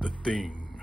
The Thing.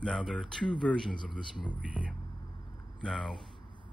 Now, there are two versions of this movie. Now,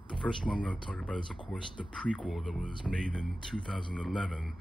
the first one I'm going to talk about is, of course, the prequel that was made in 2011,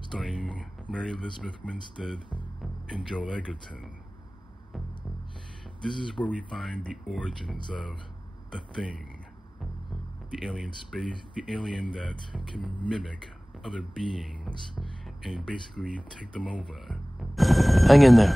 starring Mary Elizabeth Winstead and Joel Edgerton. This is where we find the origins of the Thing, the alien space, the alien that can mimic other beings and basically take them over. Hang in there.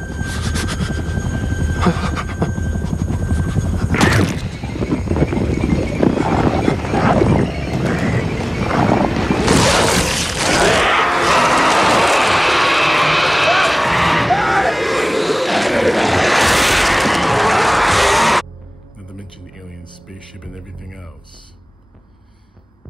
Not to mention the alien spaceship and everything else.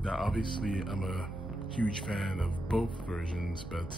Now, obviously, I'm a huge fan of both versions, but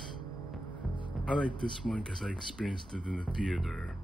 I like this one because I experienced it in the theater.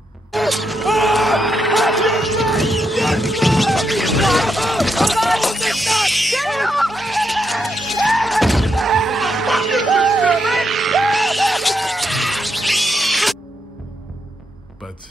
But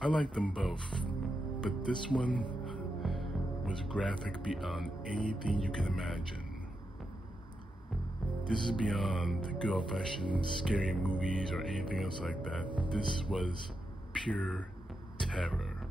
I like them both. But this one was graphic beyond anything you can imagine. This is beyond the good old fashioned scary movies or anything else like that. This was pure terror.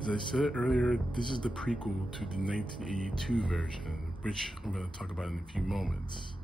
As I said earlier, this is the prequel to the 1982 version, which I'm going to talk about in a few moments.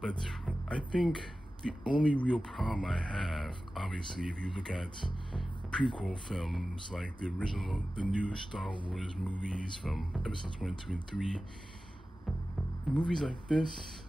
But I think the only real problem I have, obviously, if you look at prequel films like the original, the new Star Wars movies from episodes 1, 2, and 3, movies like this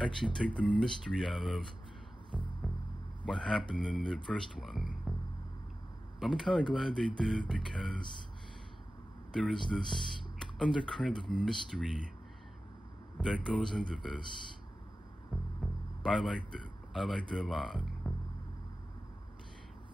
actually take the mystery out of what happened in the first one. I'm kind of glad they did because there is this undercurrent of mystery that goes into this. But I liked it. I liked it a lot.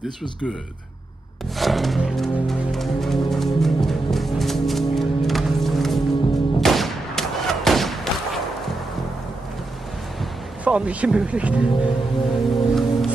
This was good. Faen ikke mulig.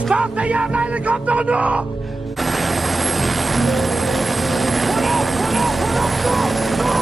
Start den jævla helikopteret nå! Slipp! Der weg.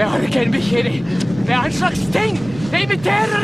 The hurricane mich hier nicht. Der Anschlag De Die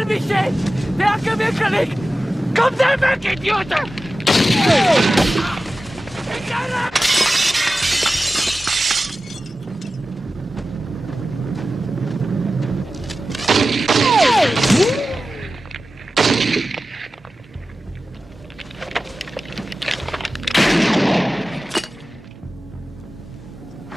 in mich nicht. We Acker wirklich nicht. Komm da weg, Idiote!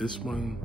This one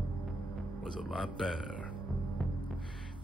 was a lot better.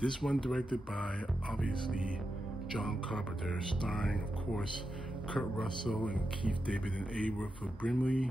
This one directed by obviously John Carpenter, starring, of course, Kurt Russell and Keith David and A. Wilford Brimley.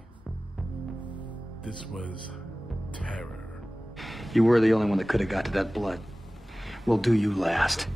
This was terror. You were the only one that could have got to that blood. We'll do you last.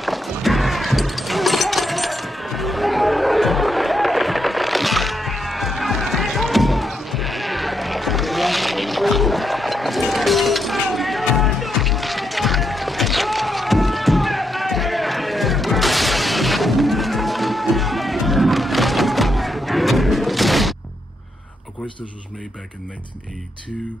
This was made back in 1982,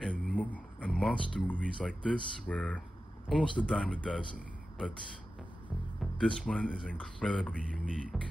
and, and monster movies like this were almost a dime a dozen, but this one is incredibly unique.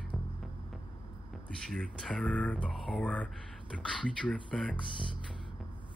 The sheer terror, the horror, the creature effects.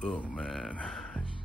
Oh man,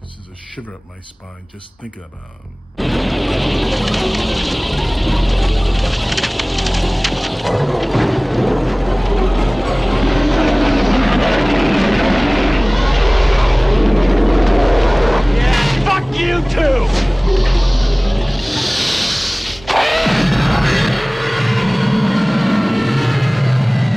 this is a shiver up my spine just thinking about them.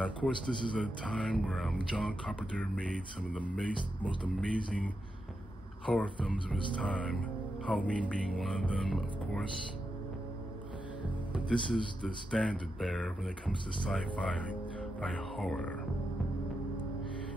Now, of course, this is a time where um, John Carpenter made some of the most amazing horror films of his time, Halloween being one of them, of course. But this is the standard bearer when it comes to sci-fi horror.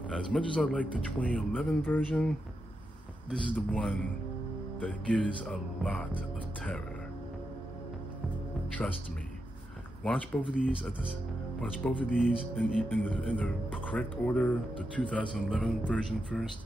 As much as I like the 2011 version, this is the one that gives a lot of terror. Trust me. Watch both of these at this. Watch both of these in, in the in the correct order. The 2011 version first,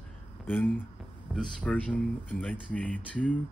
then this version in 1982,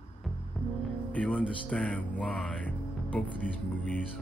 you'll understand why both of these movies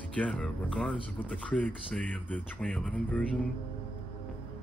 together, regardless of what the critics say of the 2011 version,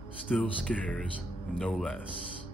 still scares no less.